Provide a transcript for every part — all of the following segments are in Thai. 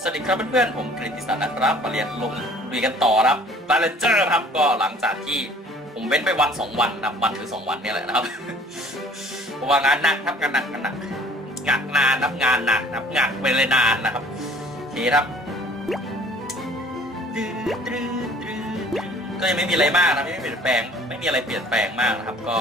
สวัสดีครับเพื่อนๆ ผมกฤติศักดิ์นะครับมาเรียนลงเรียกันต่อครับบาเลนเจอร์ครับก็หลังจากที่ผมเว้นไปวันสองวันนะวันหรือสองวันนี่แหละนะครับเพราะว่างานหนักครับงานหนักงานหนักงานนานนับงานหนักนับงานเวลานานนะครับโอเคครับก็ยังไม่มีอะไรมากนะไม่มีเปลี่ยนแปลง ไม่มีอะไรเปลี่ยนแปลงมากนะครับ ก็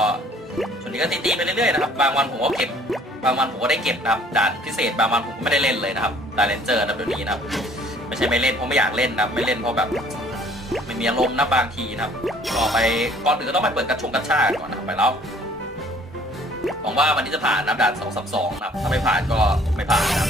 ช่วงนี้ก็ตีๆไปเรื่อยๆนะครับ บางวันผมก็เก็บ บางวันผมก็ได้เก็บนะครับด่านพิเศษบางวันผมก็ไม่ได้เล่นเลยนะครับ ด่าเลนเจอร์นะเดี๋ยวนี้นะครับ ไม่ใช่ไม่เล่นเพราะไม่อยากเล่นนะไม่เล่นเพราะแบบไม่มีอารมณ์นะบางทีนะครับก็ไปก่อนอื่นต้องไปเปิดกระชงกระชากก่อนนะไปแล้วหวังว่าวันนี้จะผ่านนะด่านสองสามสองนะครับถ้าไม่ผ่านก็ไม่ผ่านนะครับ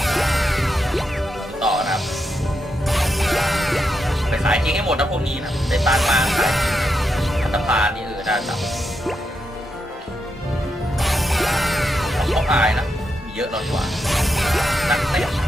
ต่อนะครับไปขายทิ้งให้หมดนะพวกนี้นะได้ตังค์มาขายอัตภานี่เออน่าจับเขาอายนะมีเยอะเราดีกว่านักเตะ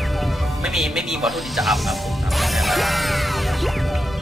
ไม่มีไม่มีบอลทุนที่จะอัพครับผมทำได้ไหม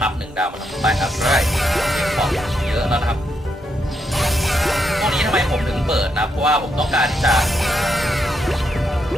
พับหนึ่งดาวมาทำไปครับเรื่อยของเยอะแล้วนะครับพวกนี้ทำไมผมถึงเปิดนะเพราะว่าผมต้องการที่จะ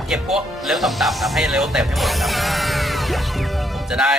เก็บพวกเลเวต่ำๆนะให้เลเวเต็มให้หมดนะครับผมจะได้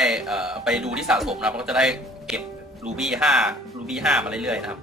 ไปดูที่สะสมนะก็จะได้เก็บรูบี้ห้ารูบี้ห้ามาเรื่อยๆนะครับ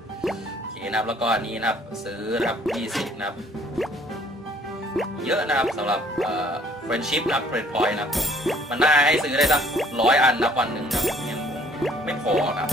โอเคนะครับแล้วก็อันนี้นะครับซื้อนะครับยี่สิบนะครับ เยอะนะครับสำหรับ friendship นะครับ friend point นะครับ มันน่าให้ซื้อได้สักร้อยอันนับวันหนึ่งนะครับยังไม่พอครับ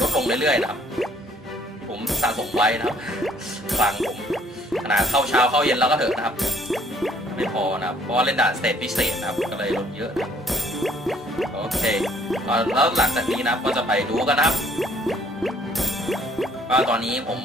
ลดลงเรื่อยๆนะครับ ผมสะสมไว้นะครับฟังผมขนาดเข้าเช้าเข้าเย็นแล้วก็เถอะนะครับ ไม่พอนะครับเพราะเล่นด่าน stage พิเศษนะครับ ก็เลยลดเยอะนะโอเคแล้วหลังจากนี้นะก็จะไปดูกันนะครับว่าตอนนี้ผม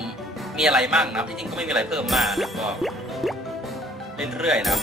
มีอะไรมั่งนะที่จริงก็ไม่มีอะไรเพิ่มมากนะก็ เรื่อยๆนะครับ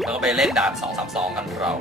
แล้วก็ไปเล่นด่าน 2 3 2 กันเรา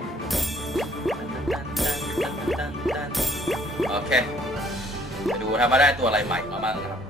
โอเค ไปดูนะครับว่าได้ตัวอะไรใหม่มาบ้างนะครับ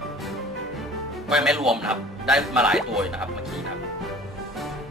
ก็ยังไม่รวมนะครับ ได้มาหลายตัวนะครับเมื่อกี้นะครับ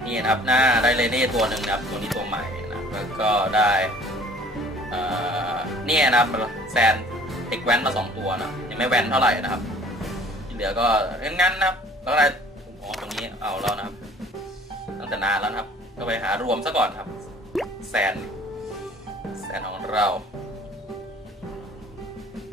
นี่นะครับหน้าได้เลเน่ตัวหนึ่งนะครับ ตัวนี้ตัวใหม่นะแล้วก็ได้เนี่ยนะครับแซนเด็กแว้นมาสองตัวนะยังไม่แว้นเท่าไหร่นะครับที่เหลือก็งั้นนะครับแล้วอะไรอ๋อตรงนี้เอาแล้วนะครับ ตั้งแต่นานแล้วครับ ก็ไปหารวมซะก่อนครับแซนแซนของเรา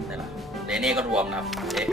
นี่ละเรเน่ก็รวมนะครับเอ๊ะ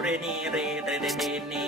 เรเน่เรเรเรเรเน่นี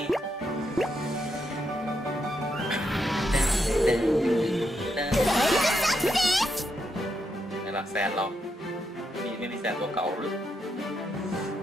่ละแซนเรามีไม่มีแซนตัวเก่าหรือ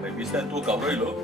ไม่มีแซนตัวเก่าด้วยเหรอ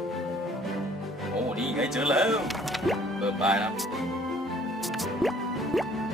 โอ้นี่ไงเจอแล้ว เปิดไปนะครับ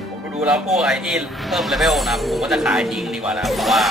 ผมก็ดูแล้วพวกไอ้ที่เพิ่มเลเวลนะผมก็จะขายทิ้งดีกว่านะเพราะว่า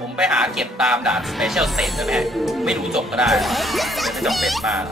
ผมไปหาเก็บตามด่าน special stage ได้ไหมไม่รู้จบก็ได้ไม่จำเป็นมาก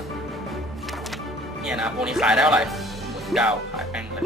เนี่ยนะพวกนี้ขายได้เท่าไหร่หมื่นเก้าขายแพงเลย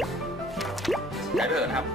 ขายไปเถอะนะครับ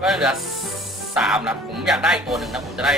ก็เหลือสามนะผมอยากได้อีกตัวหนึ่งนะผมจะได้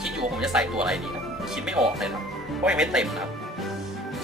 คิดอยู่ว่าผมจะใส่ตัวอะไรดีนะคิดไม่ออกเลยนะ เพราะยังไม่เต็มนะครับ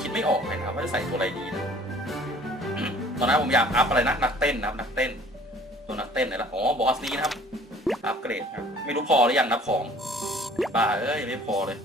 คิดไม่ออกเลยนะครับว่าจะใส่ตัวอะไรดีนะตอนนั้นผมอยากอัพอะไรนะนักเต้นนะครับนักเต้น ตัวนักเต้นไหนละอ๋อบอสนี้นะครับ อัพเกรดครับ ไม่รู้พอหรือยังนะของบ้าเอ้ยยังไม่พอเลย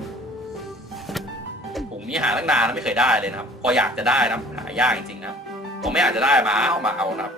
ผมนี่หาตั้งนานแล้วไม่เคยได้เลยนะครับ พออยากจะได้นะหายากจริงๆนะผมไม่อยากจะได้มาเอามาเอานะครับ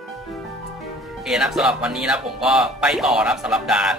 โอเคนะสำหรับวันนี้นะผมก็ไปต่อนะครับสำหรับด่าน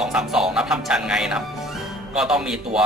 232นะทำชันไงนะครับ ก็ต้องมีตัว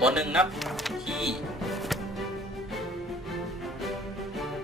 ตัวหนึ่งนะที่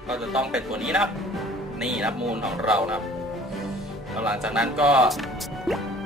ก็จะต้องเป็นตัวนี้นะนี่นะมูลของเรานะครับแล้วหลังจากนั้นก็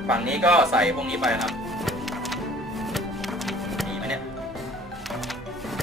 ฝั่งนี้ก็ใส่พวกนี้ไปนะดีไหมเนี่ย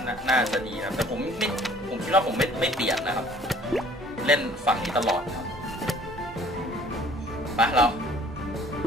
นน่าจะดีนะแต่ผมไม่ผมคิดว่าผมไม่ไม่เปลี่ยนนะครับ เล่นฝั่งนี้ตลอดนะครับไปเรา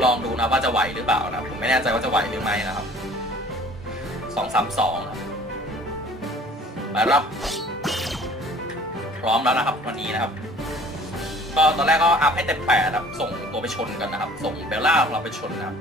ลองดูนะว่าจะไหวหรือเปล่านะผมไม่แน่ใจว่าจะไหวหรือไม่นะครับ สองสามสองไปรับพร้อมแล้วนะครับวันนี้นะครับ ก็ตอนแรกก็อัพให้เต็มแปดนะครับ ส่งตัวไปชนกันนะครับ ส่งเบลล่าของเราไปชนนะครับ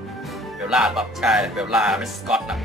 เบลล่าแบบใช่เบลล่าเป็นสกอตนะ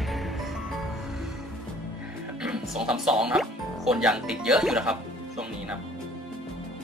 สองสามสองนะครับ คนยังติดเยอะอยู่นะครับ ช่วงนี้นะครับ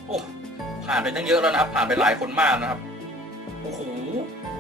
โอ้ผ่านไปตั้งเยอะแล้วนะครับ ผ่านไปหลายคนมากนะครับโอ้โห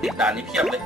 ติดด่านนี้เพียบเลย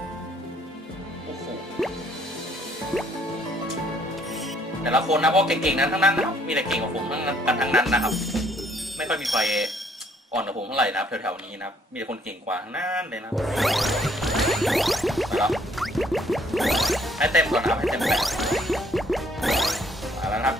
แต่ละคนนะเพราะเก่งๆนั้นทั้งนั้นนะครับมีแต่เก่งกว่าผมทั้งนั้นกันทั้งนั้นนะครับ ไม่ค่อยมีใครอ่อนกว่าผมเท่าไหร่นะครับแถวๆนี้นะครับมีแต่คนเก่งกว่าทั้งนั้นเลยนะครับมาแล้วให้เต็มก่อนนะครับให้เต็มแปดมาแล้วนะครับ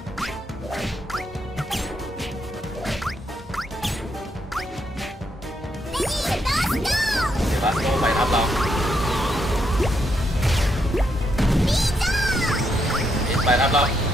เดี๋ยวบัสโซ่ไปครับเราไปครับเรา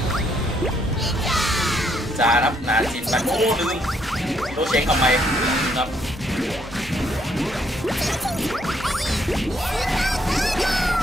จาครับนานจินไปโอ้ลืมโดเช็คทำไมครับ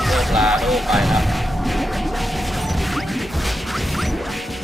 โดปลาโดไปครับ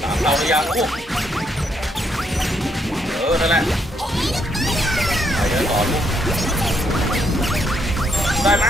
ตามเราหรือยังโอ้เออนั่นแหละไปเดินต่อลูกได้ไหม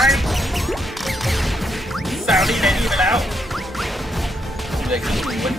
แซวนี่ในนี่ไปแล้วเลยครึ่งหนึ่ง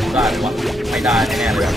เว้ยดูได้หรือวะไม่ได้แน่ๆเลยอะ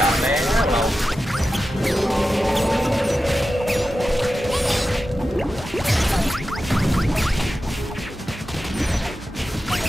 จับแล้วเรา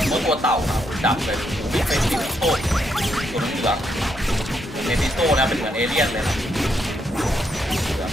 เมื่อตัวเต่าครับดับเลยวิ่งไปที่โต้ตัวน้ำเหลืองเมฟิโต้นะเป็นเหมือนเอเลี่ยนเลยนะเหลือง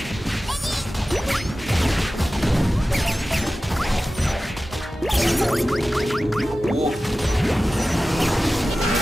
อู้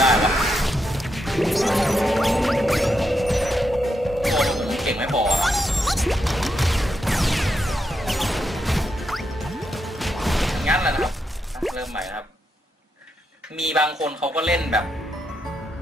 ได้วะโอ้เก่งไม่พอครับงั้นแหละนะครับ เริ่มใหม่นะครับ มีบางคนเขาก็เล่นแบบ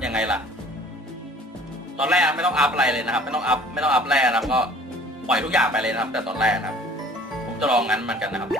ยังไงล่ะ ตอนแรกไม่ต้องอัพอะไรเลยนะครับ ไม่ต้องอัพไม่ต้องอัพแร่นะครับก็ปล่อยทุกอย่างไปเลยนะครับ แต่ตอนแรกนะครับ ผมจะลองงั้นเหมือนกันนะครับ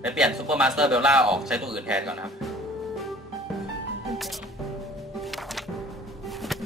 ไปเปลี่ยนซูเปอร์มาสเตอร์เบลล่าออกใช้ตัวอื่นแทนก่อนนะครับ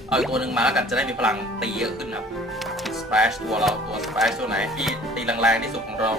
เอาอีกตัวหนึ่งมาแล้วกันจะได้มีพลังตีเยอะขึ้นครับสเปชตัวเราตัวสเปชตัวไหนที่ตีแรงๆที่สุดของเรา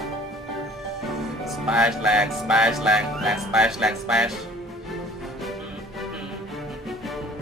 สเปชแรงสเปชแรงแรงสเปชแรงสเปช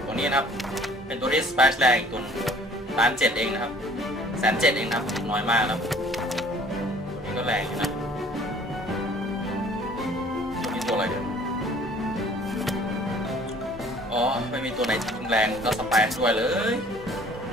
ตัวนี้นะครับ เป็นตัวที่สเปชแรงอีกตัวล้านเจ็ดเองนะครับแสนเจ็ดเองนะครับน้อยมากนะครับตัวนี้ก็แรงอยู่นะตัวนี้ตัวอะไรเดี๋ยว ไม่มีตัวไหนที่ยิงแรงก็สเปชด้วยเลย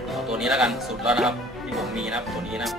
เอาตัวนี้แล้วกันสุดแล้วนะครับ ที่ผมมีนะครับตัวนี้นะ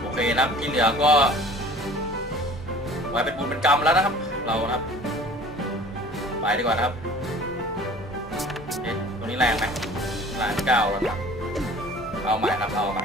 โอเคนะที่เหลือก็ ไว้เป็นบุญเป็นกรรมแล้วนะครับ เรานะครับไปดีกว่านะครับตัวนี้แรงไหมล้านเก้าแล้วครับเอาใหม่ครับเอาใหม่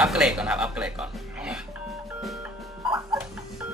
อัปเกรดก่อนครับ อัปเกรดก่อน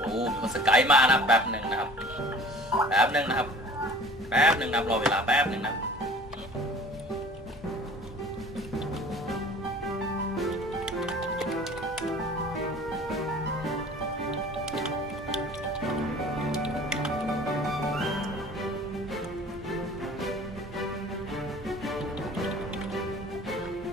โอ้มีคนสกายมานะแป๊บหนึ่งนะครับ แป๊บหนึ่งนะครับ แป๊บหนึ่งนะครับรอเวลาแป๊บหนึ่งนะ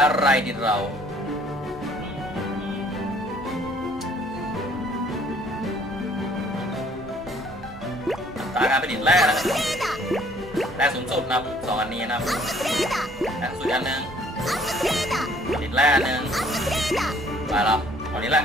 อะไรดีเรา ตาการผลิตแร่นะครับแร่สูงสุดนะสองอันนี้นะแร่สุดอันหนึ่งผลิตแร่อันหนึ่งไปแล้วตอนนี้แหละ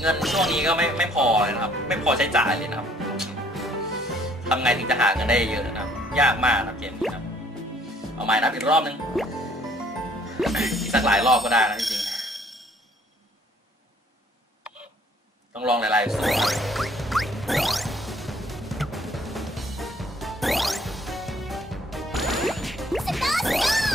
เงินช่วงนี้ก็ไม่ไม่พอเลยนะครับ ไม่พอใช้จ่ายเลยนะครับทำไงถึงจะหาเงินได้เยอะนะครับ ยากมากนะเกมนี้นะครับ เอาใหม่นะอีกรอบนึงอีกสักหลายรอบก็ได้นะจริงต้องลองหลายๆสูตร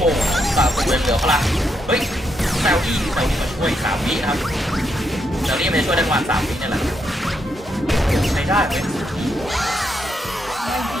หสาวตัวเหลือพลังเฮ้ยแซวดี้แซวดี้มาช่วยสามวินะครับแซวดี้มาช่วยได้ประมาณสามวินี่แหละใช้ได้เว้ยไม่ดี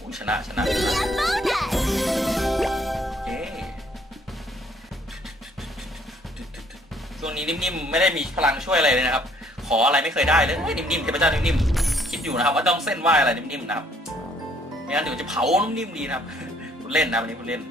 อุ๊ยชนะชนะชนะเอ๊ะช่วงนี้นิ่มๆ ไม่ได้มีพลังช่วยอะไรเลยนะครับ ขออะไรไม่เคยได้เลยนิ่มๆเทพเจ้านิ่มๆคิดอยู่นะครับว่าต้องเส้นไหวอะไรนิ่มๆนะครับไม่งั้นเดี๋ยวจะเผานิ่มๆดีนะครับคุณเล่นนะวันนี้คุณเล่น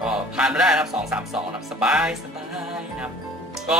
ก็ผ่านมาได้นะครับสองสามสองนะครับสบายสบายนะครับ ก็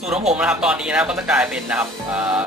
สูตรของผมนะครับ ตอนนี้นะครับก็จะกลายเป็นนะครับเอ่อ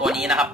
ตัวนี้นะครับ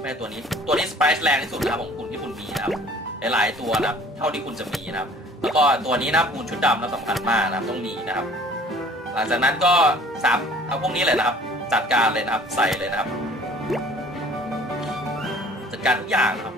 ไม่ตัวนี้ ตัวนี้สไปซ์แรงที่สุดนะครับของคุณที่คุณมีนะครับหลายๆตัวนะครับ เท่าที่คุณจะมีนะครับ แล้วก็ตัวนี้นะครับมูลชุดดำนะสำคัญมากนะครับต้องมีนะครับ หลังจากนั้นก็สามเอาพวกนี้เลยนะครับ จัดการเลยนะครับ ใส่เลยนะครับ จัดการทุกอย่างครับ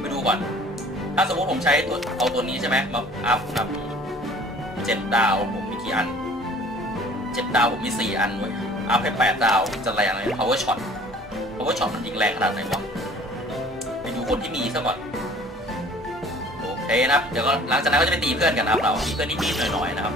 ไปดูก่อน ถ้าสมมติผมใช้ตัวเอาตัวนี้ใช่ไหมมาอัพครับเจ็ดดาวผมมีกี่อันเจ็ดดาวผมมีสี่อันเว้ยอัพให้แปดดาวจะแรงเลย power shot power shot มันยิงแรงขนาดไหนวะไปดูคนที่มีซะก่อนโอ เคนะครับ เดี๋ยวก็หลังจากนั้นก็จะไปตีเพื่อนกันนะครับ เราตีเพื่อนนิดๆหน่อยๆนะครับ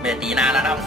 ไม่ได้ตีนานแล้วนะครับ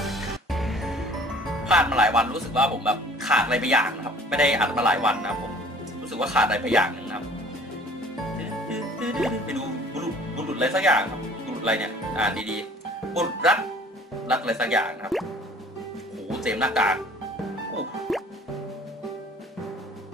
พลาดมาหลายวันรู้สึกว่าผมแบบขาดอะไรไปอย่างนะครับ ไม่ได้อัดมาหลายวันนะครับผมรู้สึกว่าขาดอะไรไปอย่างหนึ่งนะครับไปดูบุรุษบุรุษอะไรสักอย่างครับบุรุษอะไรเนี่ย อ่านดีๆบุรุษรักรักอะไรสักอย่างนะครับโอ้โหเจมหน้ากากโอ้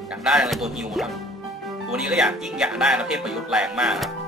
อยากได้อะไรตัวฮิวครับ ตัวนี้ก็อยากยิ่งอยากได้นะเทพประยุทธ์แรงมากครับ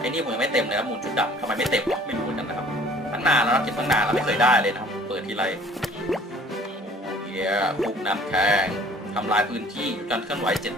ไอ้นี่ผมยังไม่เต็มเลยครับมูลชุดดำทำไมไม่เต็มวะไม่รู้เหมือนกันนะครับตั้งนานแล้วเก็บตั้งนานแล้วไม่เคยได้เลยนะครับ เปิดทีไรโอ้เยคุกน้ำแข็งทำลายพื้นที่การเคลื่อนไหวเจ็ด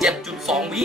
เจ็ดจุดสองวิ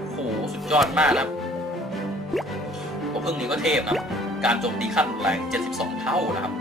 โอ้โหสุดยอดมากนะครับตัวพึ่งนี้ก็เทพนะการโจมตีขั้นรุนแรง 72 เท่านะครับ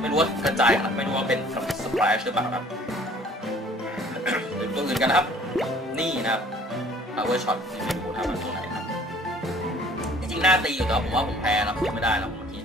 ไม่รู้ว่ากระจายครับไม่รู้ว่าเป็นกับสปรายหรือเปล่าครับเดี๋ยวตัวอื่นกันนะครับ นี่นะครับ power shot นี่ไม่รู้นะครับมันตัวไหนครับ จริงๆหน้าตีอยู่แต่ว่าผมว่าผมแพ้นะครับสู้ไม่ได้แล้วเมื่อกี้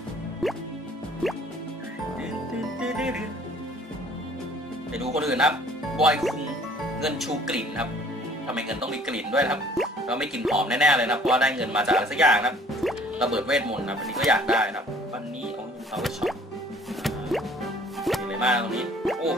ไปดูคนอื่นนะครับบอยคุงเงินชูกลิ่นครับทำไมเงินต้องมีกลิ่นด้วยนะครับก็ไม่กลิ่นหอมแน่ๆเลยนะเพราะว่าได้เงินมาจากอะไรสักอย่างนะครับระเบิดเวทมนต์นะวันนี้ก็อยากได้นะครับวันนี้ของเขาก็ช็อปมีอะไรมากตรงนี้โอ้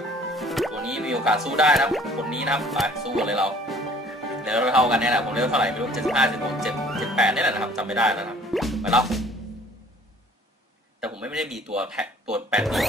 ตัวนี้มีโอกาสสู้ได้นะครับคนนี้นะครับไปสู้กันเลยเรา เดี๋ยวเราเท่ากันเนี่ยแหละผมเรียกเท่าไหร่ไม่รู้เจ็ดสิบห้าเจ็ดหกเจ็ดเจ็ดแปดนี่แหละนะครับจำไม่ได้แล้วนะครับไปแล้วแต่ผมไม่ได้มีตัวแพ็ตัวแปดตัว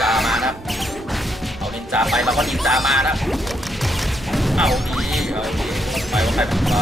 จามานะครับเอานินจาไปเราก็นินจามานะเอาดีเอาดีไปว่าใครเป็นใคร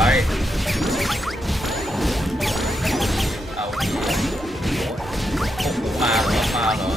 มาเหรอมาเหรอ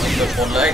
ไม่เกิดคนเลย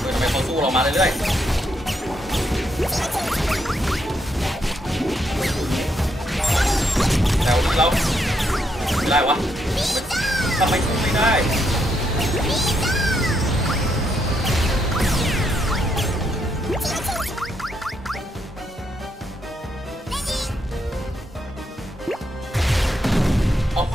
เฮ้ยทำไมเขาสู้เรามาเรื่อยๆแล้วเราไม่ได้วะทำไมสู้ไม่ได้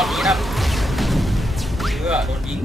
อบนี้ครับเชื่อโดนยิง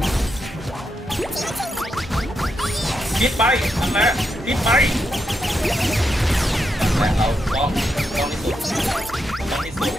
คิดไปนั่นแหละคิดไปแต่เราต้องต้องที่สุดต้องที่สุด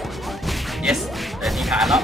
yes แต่ทีขาดแล้ว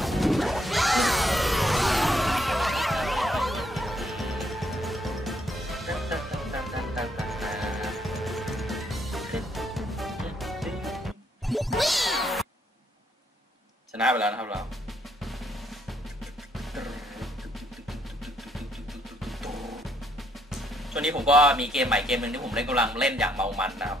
มีเกมใหม่เกมหนึ่งที่ผมเล่นกำลังเล่นอย่างเมามันนะครับ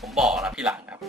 ผมบอกนะพี่หลังครับ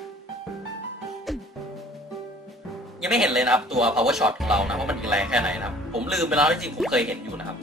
ยังไม่เห็นเลยนะครับตัว power shot ของเรานะว่ามันแรงแค่ไหนนะครับ ผมลืมไปแล้วจริงๆผมเคยเห็นอยู่นะครับ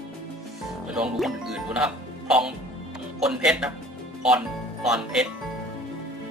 ไปลองดูคนอื่นๆดูนะครับพองพลเพชรนะพรพรเพชร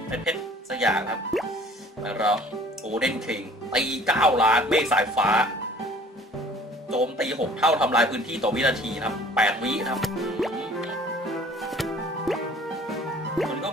เป็นเพชรสักอย่างครับแล้วเราโอเดนคิงตีเก้าล้านเมฆสายฟ้าโจมตีหกเท่าทำลายพื้นที่ต่อวินาทีนะครับแปดวินะครับ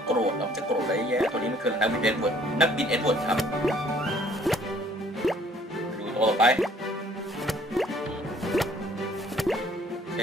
โกรธครับจะโกรธอะไรเยอะแยะตัวนี้มันคือนักบินเอ็ดเวิร์ดนักบินเอ็ดเวิร์ดครับดูตัวต่อไปโอเค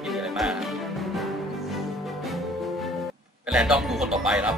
ไม่มีอะไรมากครับไป random ดูคนต่อไปครับ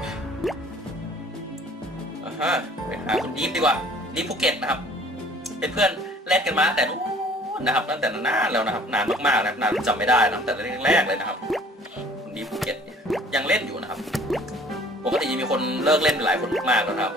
อ่าฮะไปหาคุณดีฟดีกว่าดีฟภูเก็ตนะครับ เป็นเพื่อนเล่นกันมาแต่นู้นนะครับตั้งแต่นานแล้วนะครับ นานมากๆนะครับนานจำไม่ได้นะแต่แรกๆเลยนะครับ เลิกเล่นไปหลายคนมากแล้วครับ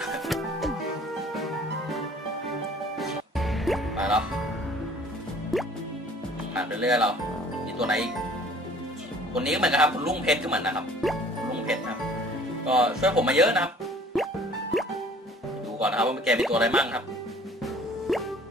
ไปแล้วอ่านไปเรื่อยเรามีตัวไหนอีกคนนี้เหมือนกันครับคุณลุงเพชรก็เหมือนนะครับคุณลุงเพชรครับ ก็ช่วยผมมาเยอะนะครับ ดูก่อนนะครับว่าแกมีตัวอะไรมั่งครับ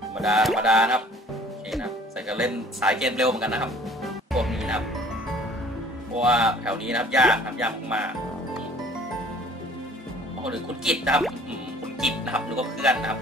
ธรรมดาธรรมดานะครับโอเคนะครับ ใส่กันเล่นสายเกมเร็วเหมือนกันนะครับพวกนี้นะครับ เพราะว่าแถวนี้นะครับยากครับยากมากๆ คนอื่นคุณกิตนะครับคุณกิตนะครับนึกว่าเพื่อนนะครับ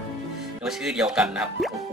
นึกว่าชื่อเดียวกันนะครับโอ้โห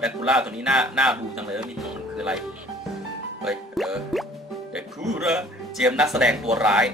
แดกคูล่าตัวนี้น่าน่าดูจังเลยว่ามีมันคืออะไรเฮ้ยเออแดกคูล่าเจมนักแสดงตัวร้าย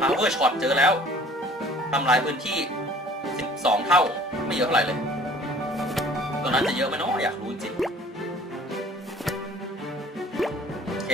power shot เจอแล้วทำลายพื้นที่ 12 เท่า ไม่เยอะเท่าไหร่เลยตัวนั้นจะเยอะไหมเนาะอยากรู้จริงโอเค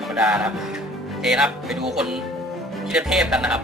ธรรมดานะครับ เคนะครับ ไปดูคนที่เทพกันนะครับ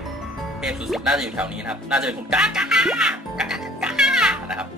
เทพสุดๆน่าจะอยู่แถวนี้นะครับ น่าจะเป็นคุณก้ากากากากานะครับ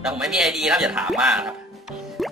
แต่ผมไม่มี ID ครับอย่าถามมากนะครับ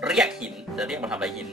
เรียกหินจะเรียกมาทำอะไรหิน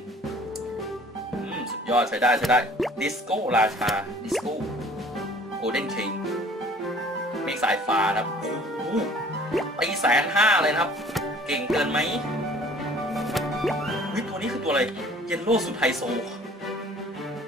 สุดยอดใช้ได้ใช้ได้ ดิสโก้ราชา ดิสโก้โกลเด้นคิงเมฆสายฟ้านะครับโอ้โหตีแสนห้าเลยนะครับ เก่งเกินไหมเฮ้ยตัวนี้คือตัวอะไร เยลโล่สุดไฮโซ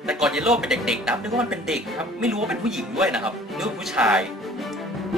แต่ก่อนเยลโล่เป็นเด็กๆนะนึกว่ามันเป็นเด็กครับ ไม่รู้ว่าเป็นผู้หญิงด้วยนะครับนึกว่าผู้ชาย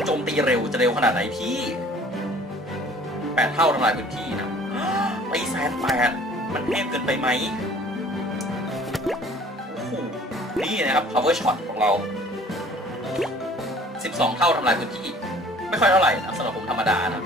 โจมตีเร็วจะเร็วขนาดไหนพี่แปดเท่าทำลายพื้นที่นะไปแสนแปดมันเทพเกินไปไหมโอ้โหนี่นะครับ power shot ของเรา 12 เท่าทำลายพื้นที่ ไม่ค่อยเท่าไหร่นะสำหรับผมธรรมดานะ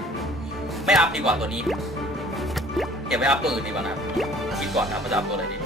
ไม่อัพดีกว่าตัวนี้ เก็บไว้อัพตัวอื่นดีกว่านะ คิดก่อนนะว่าจะอัพตัวอะไรดี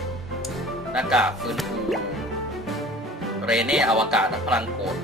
น้ากากฟื้นฟูเรเน่อวกาศพลังโกรธ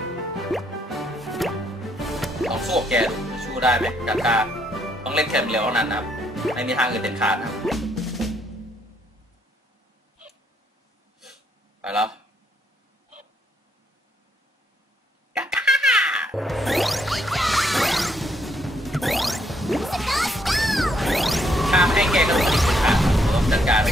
ลองสู้กับแกดูชูได้ไหมกากาต้องเล่นแคมเร็วเท่านั้นนะครับไม่มีทางอื่นเด็ดขาดนะครับ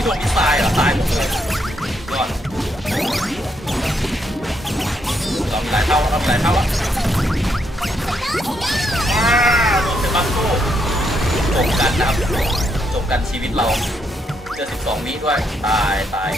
ี่โดนมิสไซล์เหรอตายหมดเลยยอดเราหลายเท่าเราหลายเท่าแล้วว้าวโดนเซบัสโก้จบกันนะครับจบกันชีวิตเรา เจอ 12 วิด้วย ตายตาย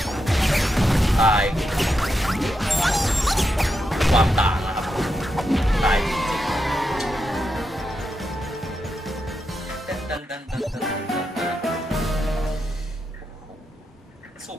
ตาย ความต่างนะครับ ตายสู้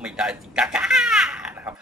ไม่ได้จริงกากานะครับ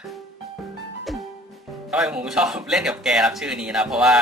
ทำไมผมชอบเล่นกับแกรับชื่อนี้นะเพราะว่า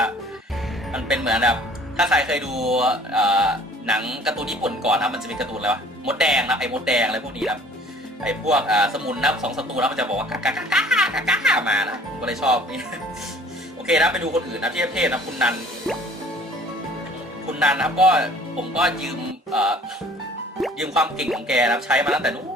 มันเป็นเหมือนแบบถ้าใครเคยดูหนังการ์ตูนญี่ปุ่นก่อนนะมันจะมีการ์ตูนอะไรวะมดแดงนะไอ้มดแดงอะไรพวกนี้นะไอ้พวกสมุนนะสองศัตรูนะมันจะบอกว่ากากากากากากามานะผมก็เลยชอบนี่โอเคนะไปดูคนอื่นนะที่ประเทศนะคุณนัน คุณนันนะครับก็ผมก็ยืมยืมความเก่งของแกนะครับใช้มาตั้งแต่นู้น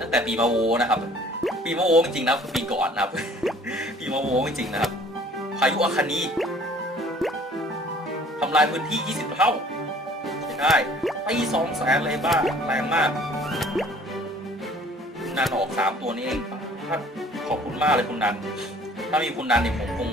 ตั้งแต่ปีมาโวนะครับ ปีมาโวจริงๆนะคือปีก่อนนะครับ ปีมาโวจริงๆนะครับ พายุอาคานีทำลายพื้นที่ 20 เท่าใช่ไปสองแสนเลยบ้าแรงมากนันออกสามตัวนี้เองขอบคุณมากเลยคุณนัน ถ้ามีคุณนันเนี่ยผมคง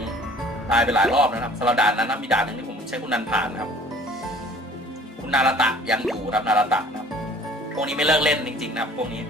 ตายไปหลายรอบนะครับสำหรับด่านนั้นนะมีด่านหนึงที่ผมใช้คุณนันผ่านนะครับ คุณนาราตะยังอยู่ครับนาราตะนะครับพวกนี้ไม่เลิกเล่นจริงๆนะครับพวกนี้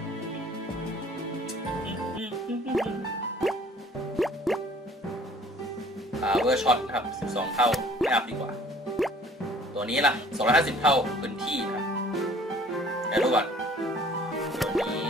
power shot นะครับ 12 เท่าไม่อัพดีกว่า ตัวนี้ล่ะ 250 เท่าพื้นที่นะครับแล้วดูก่อนตัวนี้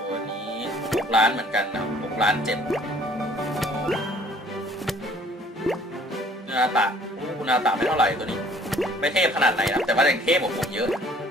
ตัวนี้6ล้านเหมือนกันนะ6ล้าน7คุณนาตะคุณนาตะไม่เท่าไหร่ตัวนี้ ไม่เทพขนาดไหนนะแต่ว่าอย่างเทพกว่าผมเยอะ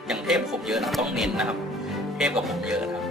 อย่างเทพผมเยอะนะต้องเน้นนะครับ เทพกว่าผมเยอะนะครับ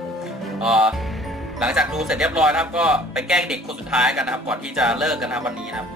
อ่อหลังจากดูเสร็จเรียบร้อยนะครับ ก็ไปแกล้งเด็กคนสุดท้ายกันนะครับ ก่อนที่จะเลิกกันนะวันนี้นะครับ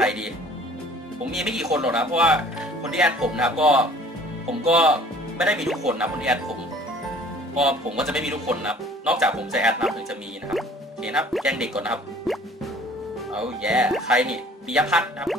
ใครดี ผมมีไม่กี่คนหรอกนะ เพราะว่าคนที่แอดผมนะครับก็ผมก็ไม่ได้มีทุกคนนะคนที่แอดผมก็ผมก็จะไม่มีทุกคนนะครับ นอกจากผมจะแอดนะถึงจะมีนะครับโอเคนะครับแกล้งเด็กก่อนนะครับเอาแย่ใครนี่ปิยพัฒน์นะครับ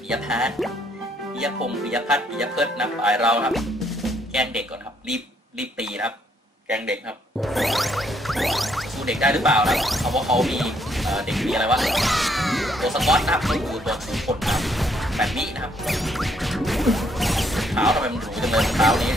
ปิยพัฒน์ปิยพงศ์ปิยพัฒน์ปิยเพิร์ดนะปลายเราครับ แกล้งเด็กก่อนครับ รีบรีบตีนะครับ แกล้งเด็กครับสู้เด็กได้หรือเปล่านะครับเพราะว่าเขามีเด็กมีอะไรวะ ตัวสกอตนะครับตัวตัวตัวคนนะครับแบบนี้นะครับเท้าทำไมมันหรูจังเลยเท้านี้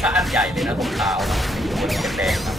ชาติใหญ่เลยนะตรงเท้านะคนแดงครับ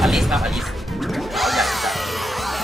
อลิสครับอลิสเท้าใหญ่จัง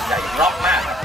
ใหญ่ร็อกมากครับ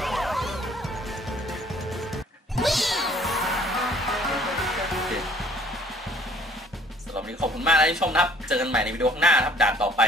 สำหรับวันนี้ขอบคุณมากนะที่ชมนะครับ เจอกันใหม่ในวิดีโอข้างหน้านะครับ ด่านต่อไป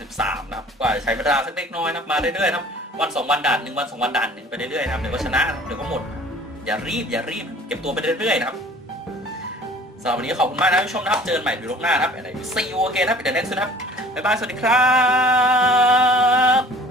233 นะครับ ก็อาจะใช้เวลาสักเล็กน้อยนะครับ มาเรื่อยๆนะครับ วันสองวันด่านหนึ่งวันสองวันด่านหนึ่งไปเรื่อยๆนะครับเดี๋ยวก็ชนะเดี๋ยวก็หมด อย่ารีบอย่ารีบเก็บตัวไปเรื่อยๆนะครับสำหรับวันนี้ขอบคุณมากนะผู้ชมนะครับเจอกันใหม่ในโลกหน้านะครับไหนซีโอเคนะครับเดี๋ยวน ext นะครับบ๊ายบายสวัสดีครับ